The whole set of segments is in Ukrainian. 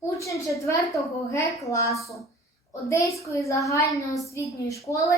учень 4 Г класу Одеської загальноосвітньої школи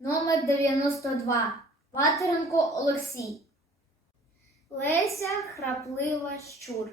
номер 92 Ватеренко Олексій. Леся храплива щур.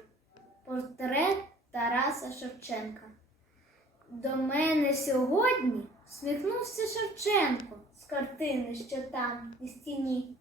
Портрет Тараса Шевченка. До мене сьогодні сміхнувся Шевченко з картини, що там на стіні.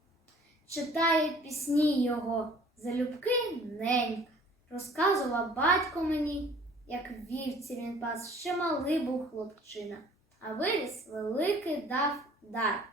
Читає пісні його залюбки ненька. Розказував батько мені, як вівці він пас, ще малий був хлопчина, а виріс великий дав дар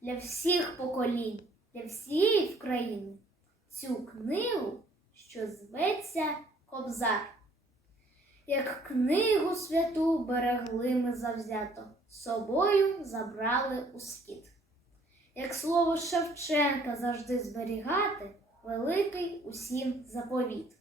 для всіх поколінь, для всієї країни цю книгу, що зветься Кобзар. Як книгу святу берегли ми завзято, собою забрали у схід. Як слово Шевченка завжди зберігати, великий усім заповіт.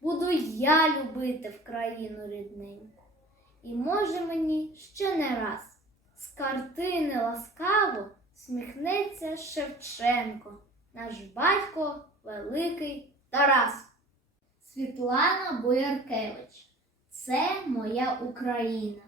Буду я любити в країну рідненьку, і може мені ще не раз з картини ласкаво сміхнеться Шевченко, наш батько Великий Тарас. Світлана Бояркевич. Це моя Україна.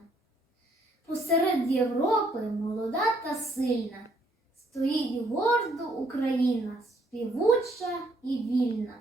Посеред Європи молода та сильна, стоїть гордо Україна, співуча і вільна.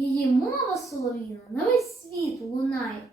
Її мова солов'їна на весь світ лунає,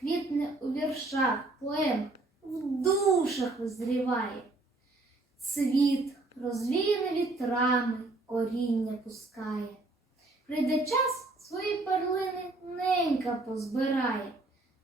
квітне у віршах, поемах, в душах визріває. Цвіт, розвіяний вітрами, коріння пускає. Прийде час свої перлини ненька позбирає,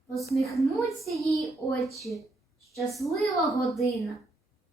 посміхнуться їй очі, щаслива година.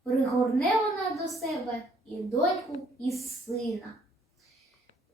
Пригорне вона до себе і доньку, і сина.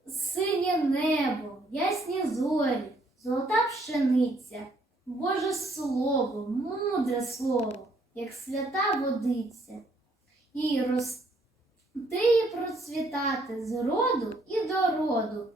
Синє небо, ясні зорі, золота пшениця, Боже слово, мудре слово, як свята водиця. І рости процвітати з роду і до роду,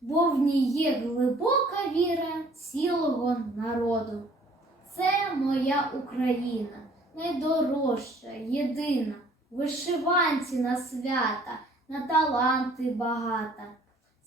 бо в ній є глибока віра цілого народу. Це моя Україна, найдорожча, єдина, вишиванці на свята, на таланти багата.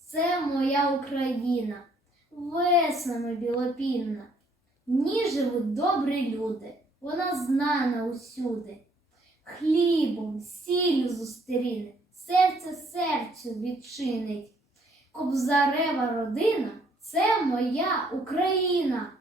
Це моя Україна, веснами білопінна. В ній живуть добрі люди, вона знана усюди. Хлібом, сіллю зустріне, серце серцю відчинить. Кобзарева родина це моя Україна.